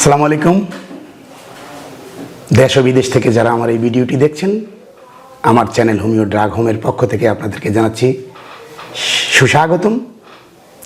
আসসালামু আলাইকুম। দেশ ও বিদেশ থেকে যারা আমার এই ভিডিওটি দেখছেন, আমার চ্যানেল হোমিও ড্রাগ হোমের পক্ষ থেকে আপনাদেরকে জানাচ্ছি সুস্বাগতম।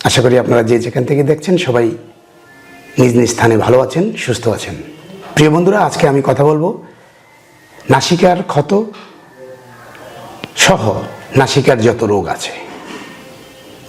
আশা করি আপনারা যে যেখান থেকে দেখছেন সবাই নিজ নিজ স্থানে ভালো আছেন, সুস্থ আছেন। প্রিয় বন্ধুরা, আজকে আমি কথা বলব নাসিকার ক্ষত সহ নাসিকার যত রোগ আছে।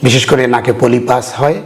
বিশেষ করে নাকে পলিপাস হয়,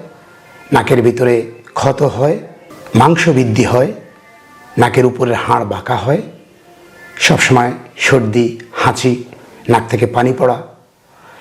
নাকের ভিতরে ক্ষত হয় মাংস বৃদ্ধি হয়, নাকের উপরের হাড় বাঁকা হয়, সবসময় সর্দি, হাঁচি, নাক থেকে পানি পড়া,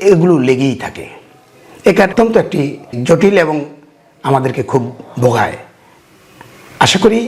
এগুলো লেগেই থাকে। এটা অত্যন্ত একটি জটিল এবং আমাদেরকে খুব ভোগায়। আশা করি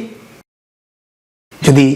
যদি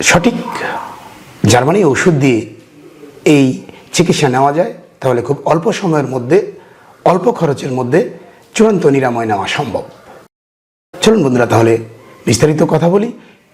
সঠিক জার্মানি ওষুধ দিয়ে এই চিকিৎসা নেওয়া যায়, তাহলে খুব অল্প সময়ের মধ্যে, অল্প খরচের মধ্যে চূড়ান্ত নিরাময় নেওয়া সম্ভব। চলুন বন্ধুরা তাহলে বিস্তারিত কথা বলি,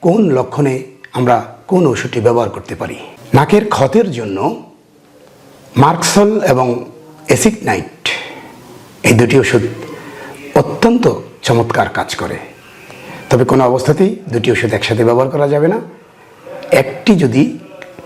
কোন লক্ষণে আমরা কোন ওষুধটি ব্যবহার করতে পারি। নাকের ক্ষতের জন্য মার্কসল এবং অ্যাসিড নাইট এই দুটি ওষুধ অত্যন্ত চমৎকার কাজ করে। তবে কোনো অবস্থাতেই দুটি ওষুধ একসাথে ব্যবহার করা যাবে না। একটি যদি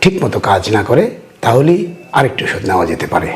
ঠিকমতো কাজ না করে, তাহলেই আরেকটি ওষুধ নেওয়া যেতে পারে।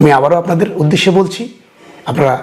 আমি আবারও আপনাদের উদ্দেশ্যে বলছি, আপনারা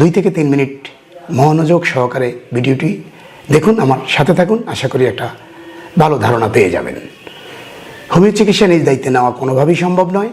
দুই থেকে তিন মিনিট মনোযোগ সহকারে ভিডিওটি দেখুন, আমার সাথে থাকুন। আশা করি একটা ভালো ধারণা পেয়ে যাবেন। হোমিও চিকিৎসা নিজ দায়িত্বে নেওয়া কোনোভাবেই সম্ভব নয়।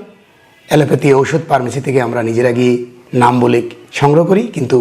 অ্যালোপ্যাথি ঔষধ ফার্মেসি থেকে আমরা নিজেরা গিয়ে নাম বলে সংগ্রহ করি, কিন্তু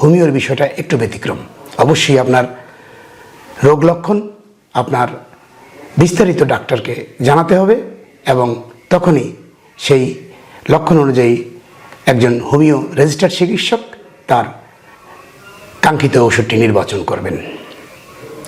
হোমিওর বিষয়টা একটু ব্যতিক্রম। অবশ্যই আপনার রোগ লক্ষণ, আপনার বিস্তারিত ডাক্তারকে জানাতে হবে এবং তখনই সেই লক্ষণ অনুযায়ী একজন হোমিও রেজিস্টার্ড চিকিৎসক তার কাঙ্ক্ষিত ওষুধটি নির্বাচন করবেন।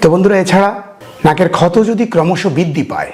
তো বন্ধুরা, এছাড়া নাকের ক্ষত যদি ক্রমশ বৃদ্ধি পায়,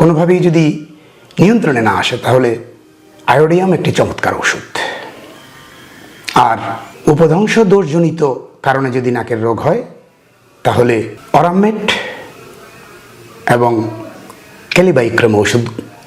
কোনোভাবেই যদি নিয়ন্ত্রণে না আসে, তাহলে আয়োডিয়াম একটি চমৎকার ওষুধ। আর উপধ্বংস দোষজনিত কারণে যদি নাকের রোগ হয়, তাহলে অরামেট এবং ক্যালিবাইক্রম ওষুধ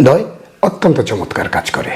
দয় অত্যন্ত চমৎকার কাজ করে।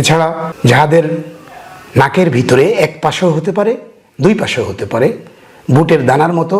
এছাড়া যাহাদের নাকের ভিতরে এক পাশেও হতে পারে দুই পাশে হতে পারে। বুটের দানার মতো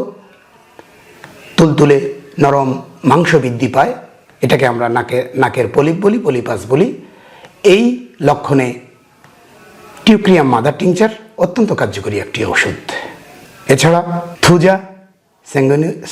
তুলতুলে নরম মাংস বৃদ্ধি পায়। এটাকে আমরা নাকে, নাকের পলিপ বলি, পলিপাস বলি। এই লক্ষণে টিউক্রিয়াম মাদার টিংচার অত্যন্ত কার্যকরী একটি ওষুধ। এছাড়া থুজা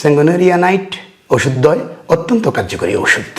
সেঙ্গনেরিয়া নাইট ওষুধদ্বয় অত্যন্ত কার্যকরী ওষুধ।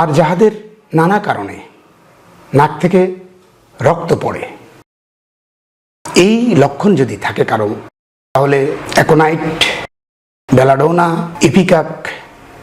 আর যাহাদের নানা কারণে নাক থেকে রক্ত পড়ে এই লক্ষণ যদি থাকে কারও, তাহলে অ্যাকোনাইট বেলাডোনা, ইপিকাক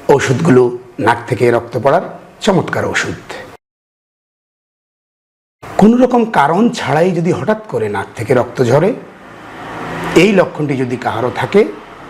ওষুধগুলো নাক থেকে রক্ত পড়ার চমৎকার ওষুধ। কোনো রকম কারণ ছাড়াই যদি হঠাৎ করে নাক থেকে রক্ত ঝরে, এই লক্ষণটি যদি কাহারও থাকে,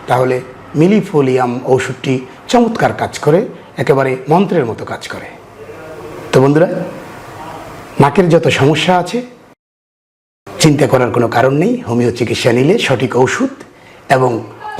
তাহলে মিলিফোলিয়াম ওষুধটি চমৎকার কাজ করে, একেবারে মন্ত্রের মতো কাজ করে। তো বন্ধুরা, নাকের যত সমস্যা আছে চিন্তা করার কোনো কারণ নেই। হোমিও চিকিৎসা নিলে সঠিক ওষুধ এবং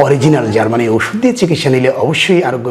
অরিজিনাল জার্মানি ওষুধ দিয়ে চিকিৎসা নিলে অবশ্যই আরোগ্য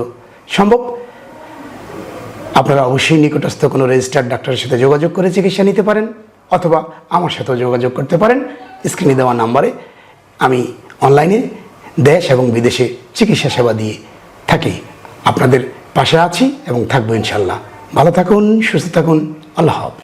সম্ভব। আপনারা অবশ্যই নিকটস্থ কোনো রেজিস্টার্ড ডাক্তারের সাথে যোগাযোগ করে চিকিৎসা নিতে পারেন অথবা আমার সাথেও যোগাযোগ করতে পারেন। স্ক্রিনে দেওয়া নাম্বারে আমি অনলাইনে দেশ এবং বিদেশে চিকিৎসা সেবা দিয়ে থাকি। আপনাদের পাশে আছি এবং থাকব ইনশাল্লাহ ভালো থাকুন, সুস্থ থাকুন। আল্লাহ হাফেজ।